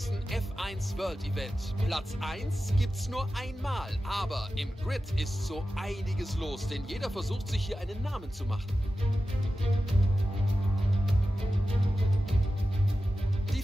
neuesten F1 World Event. Platz 1 gibt's nur einmal, aber im Grid ist so einiges los, denn jeder versucht sich hier einen Namen zu machen.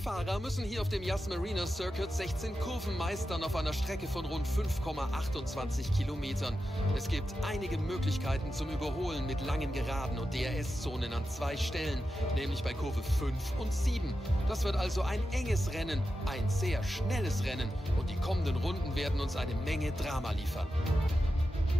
Fahrer müssen hier auf dem Yas Marina Circuit 16 Kurven meistern auf einer Strecke von rund 5,28 Kilometern. Es gibt einige Möglichkeiten zum Überholen mit langen Geraden und DRS-Zonen an zwei Stellen, nämlich bei Kurve 5 und 7. Das wird also ein enges Rennen, ein sehr schnelles Rennen und die kommenden Runden werden uns eine Menge Drama liefern.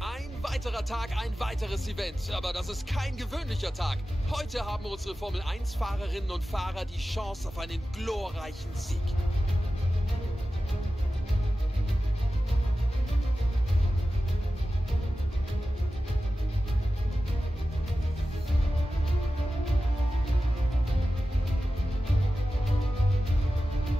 Ein weiterer Tag, ein weiteres Event. Aber das ist kein gewöhnlicher Tag. Heute haben unsere Formel 1-Fahrerinnen und Fahrer die Chance auf einen glorreichen Sieg.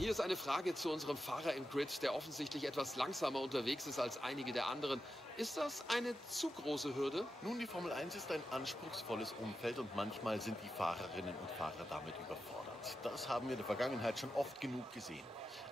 Hier ist eine Frage zu unserem Fahrer im Grid, der offensichtlich etwas langsamer unterwegs ist als einige der anderen. Ist das eine zu große Hürde? Nun, die Formel 1 ist ein anspruchsvolles Umfeld und manchmal sind die Fahrerinnen und Fahrer damit überfordert. Das haben wir in der Vergangenheit schon oft genug gesehen.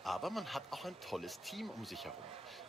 Aber man hat auch ein tolles Team um sich herum.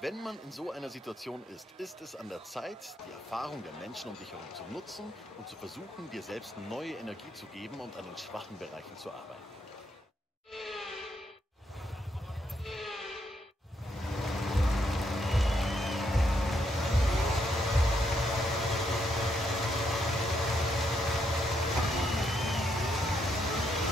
Wenn man in so einer Situation ist, ist es an der Zeit, die Erfahrung der Menschen um dich herum zu nutzen und zu versuchen, dir selbst neue Energie zu geben und an den schwachen Bereichen zu arbeiten.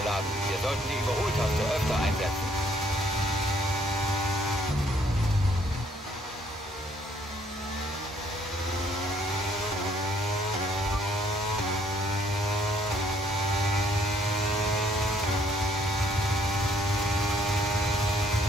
Aufgeladen. Wir sollten die Überholtaste öfter einsetzen.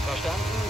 Verstanden?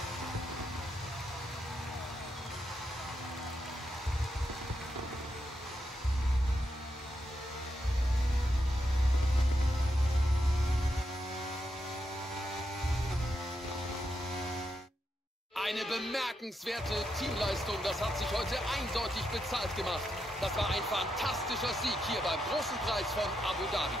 Eine bemerkenswerte Teamleistung. Das hat sich heute eindeutig bezahlt gemacht. Das war ein fantastischer Sieg hier beim großen Preis von Abu Dhabi.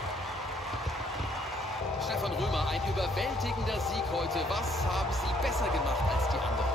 Stefan Römer, ein überwältigender Sieg heute. Was haben Sie besser gemacht als die anderen?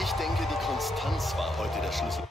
Ich denke, die Konstanz war heute der Schlüssel.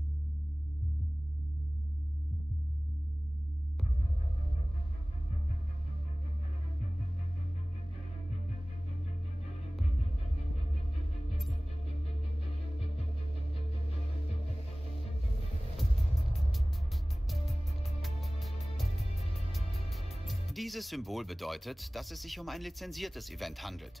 Dieses Symbol bedeutet, dass es sich um ein lizenziertes Event handelt.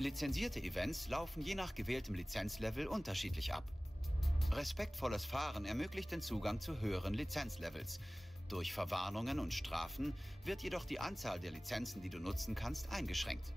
Lizenzierte Events laufen je nach gewähltem Lizenzlevel unterschiedlich ab. Respektvolles Fahren ermöglicht den Zugang zu höheren Lizenzlevels. Durch Verwarnungen und Strafen wird jedoch die Anzahl der Lizenzen, die du nutzen kannst, eingeschränkt.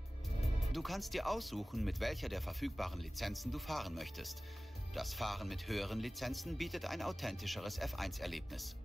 Du kannst dir aussuchen, mit welcher der verfügbaren Lizenzen du fahren möchtest. Das Fahren mit höheren Lizenzen bietet ein authentischeres F1-Erlebnis.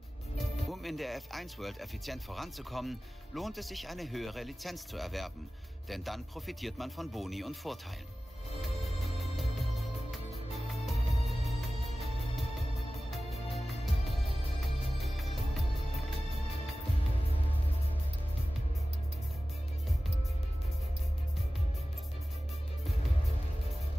Um in der F1 World effizient voranzukommen, lohnt es sich, eine höhere Lizenz zu erwerben, denn dann profitiert man von Boni und Vorteilen.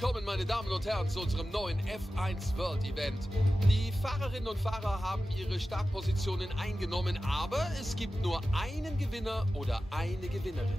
Willkommen, meine Damen und Herren, zu unserem neuen F1 World Event. Die Fahrerinnen und Fahrer haben ihre Startpositionen eingenommen, aber es gibt nur einen Gewinner oder eine Gewinnerin.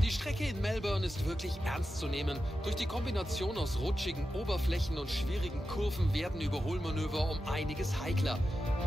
Die Strecke in Melbourne ist wirklich ernst zu nehmen. Durch die Kombination aus rutschigen Oberflächen und schwierigen Kurven werden Überholmanöver um einiges heikler.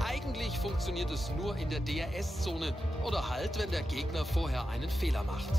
Eigentlich funktioniert es nur in der DRS-Zone oder halt, wenn der Gegner vorher einen Fehler macht.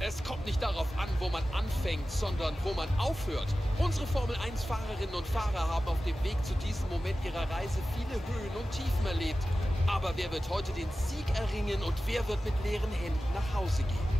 Es kommt nicht darauf an, wo man anfängt, sondern wo man aufhört. Unsere Formel 1-Fahrerinnen und Fahrer haben auf dem Weg zu diesem Moment ihrer Reise viele Höhen und Tiefen erlebt. Aber wer wird heute den Sieg erringen und wer wird mit leeren Händen nach Hause gehen?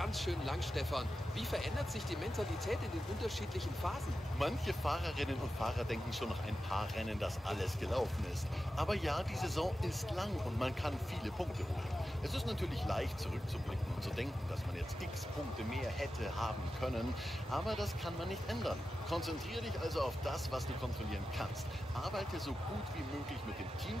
Ganz schön lang, Stefan. Wie verändert sich die Mentalität in den unterschiedlichen Phasen? Manche Fahrerinnen und Fahrer denken schon nach ein paar Rennen, dass alles gelaufen ist. Aber ja, die Saison ist lang und man kann viele Punkte holen. Es ist natürlich leicht zurückzublicken und zu denken, dass man jetzt x Punkte mehr hätte haben können, aber das kann man nicht ändern. Konzentriere dich also auf das, was du kontrollieren kannst. Arbeite so gut wie möglich mit dem Team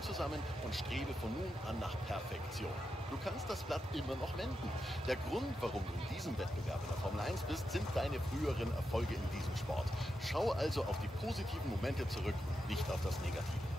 zusammen und strebe von nun an nach Perfektion. Du kannst das Blatt immer noch wenden. Der Grund, warum du in diesem Wettbewerb in der Formel 1 bist, sind deine früheren Erfolge in diesem Sport. Schau also auf die positiven Momente zurück nicht auf das Negative.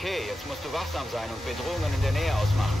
Okay. Jetzt musst du wachsam sein und Bedrohungen in der Nähe ausmachen.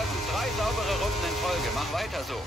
Gut. Drei saubere Runden in Folge. Mach weiter so.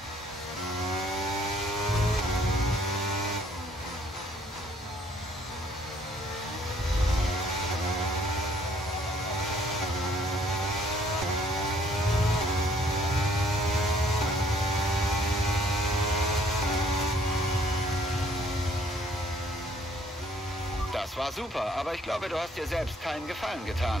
War super, aber ich glaube, du hast dir selbst keinen Gefallen getan.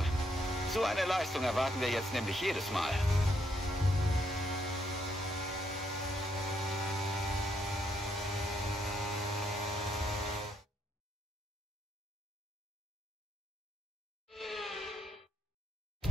So eine Leistung erwarten wir jetzt nämlich jedes Mal.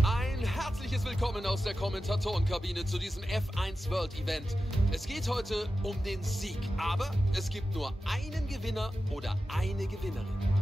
Ein herzliches Willkommen aus der Kommentatorenkabine zu diesem F1 World Event. Es geht heute um den Sieg, aber es gibt nur einen Gewinner oder eine Gewinnerin.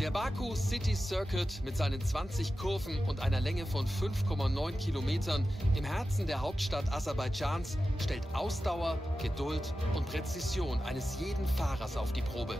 Der Baku City Circuit mit seinen 20 Kurven und einer Länge von 5,9 Kilometern im Herzen der Hauptstadt Aserbaidschans stellt Ausdauer, Geduld und Präzision eines jeden Fahrers auf die Probe.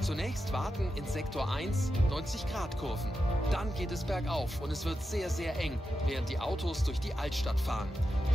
Zunächst warten in Sektor 1 90-Grad-Kurven. Dann geht es bergauf und es wird sehr, sehr eng, während die Autos durch die Altstadt fahren.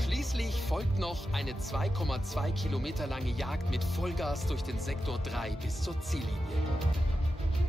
Schließlich folgt noch eine 2,2 Kilometer lange Jagd mit Vollgas durch den Sektor 3 bis zur Ziellinie.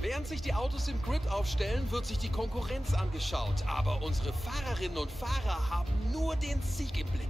Während sich die Autos im Grid aufstellen, wird sich die Konkurrenz angeschaut. Aber unsere Fahrerinnen und Fahrer haben nur den Sieg im Blick.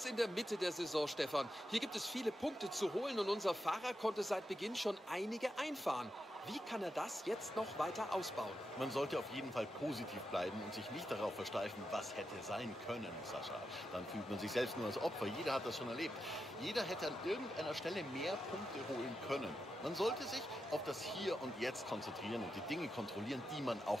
Mitte der Saison, Stefan. Hier gibt es viele Punkte zu holen und unser Fahrer konnte seit Beginn schon einige einfahren. Wie kann er das jetzt noch weiter ausbauen? Man sollte auf jeden Fall positiv bleiben und sich nicht darauf versteifen, was hätte sein können, Sascha. Dann fühlt man sich selbst nur als Opfer. Jeder hat das schon erlebt. Jeder hätte an irgendeiner Stelle mehr Punkte holen können. Man sollte sich auf das Hier und Jetzt konzentrieren und die Dinge kontrollieren, die man auch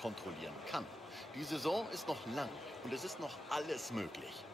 kontrollieren kann. Die Saison ist noch lang und es ist noch alles möglich.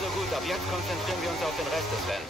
Also gut, ab jetzt konzentrieren wir uns auf den Rest des Rennens.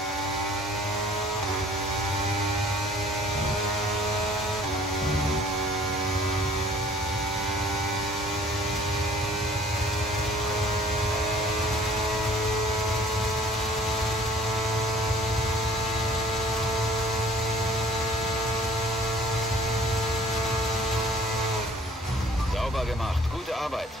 Arbeit.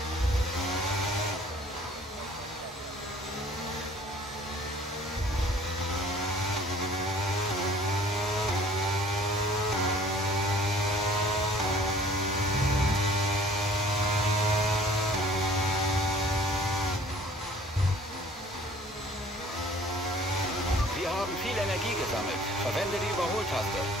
Die Überholtaste.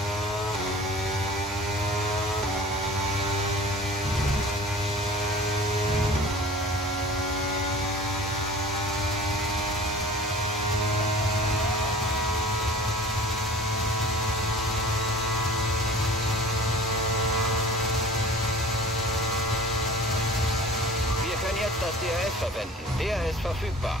Das DRS verwenden. Der ist verfügbar.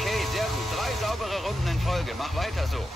Okay, sehr gut. Drei saubere Runden in Folge. Mach weiter so.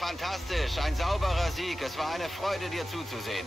Fantastisch. Ein sauberer Sieg. Es war eine Freude, dir zuzusehen.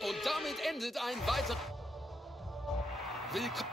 Und damit endet ein weiterer... Willkommen...